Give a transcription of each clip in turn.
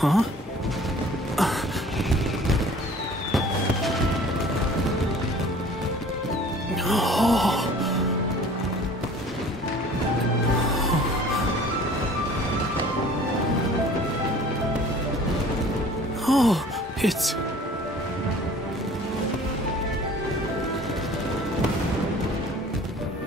Huh? Oh, it's...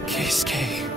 Keisuke.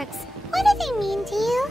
dorks. What do they mean to you?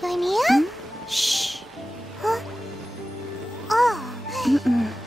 Yoimiya? Hmm? Shh. Huh? Oh. Mm -mm.